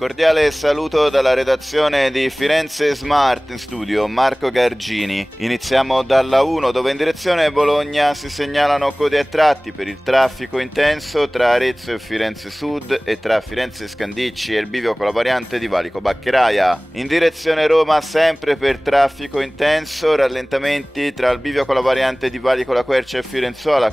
cordiale saluto dalla redazione di Firenze Smart in studio Marco Gargini. Iniziamo dalla 1 dove in direzione Bologna si segnalano code a tratti per il traffico intenso tra Arezzo e Firenze Sud e tra Firenze Scandicci e il bivio con la variante di Valico Baccheraia. In direzione Roma sempre per traffico intenso, rallentamenti tra il bivio con la variante di Valico La Quercia e Firenzuola,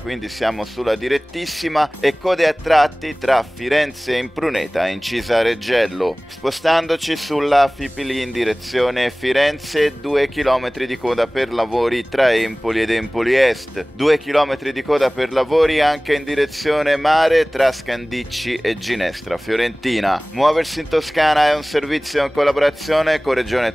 quindi siamo sulla direttissima e code a tratti tra Firenze e Impruneta, incisa Reggello. Castello. Spostandoci sulla Fipili in direzione Firenze, 2 km di coda per lavori tra Empoli ed Empoli Est, 2 km di coda per lavori anche in direzione mare tra Scandicci e Ginestra Fiorentina. Muoversi in Toscana è un servizio in collaborazione con Regione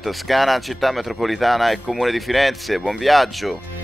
Toscana, Città Metropolitana e Comune di Firenze. Buon viaggio!